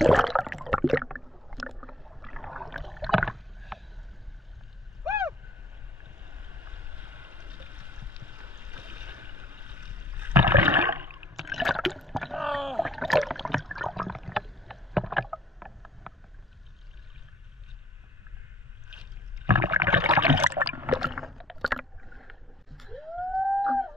you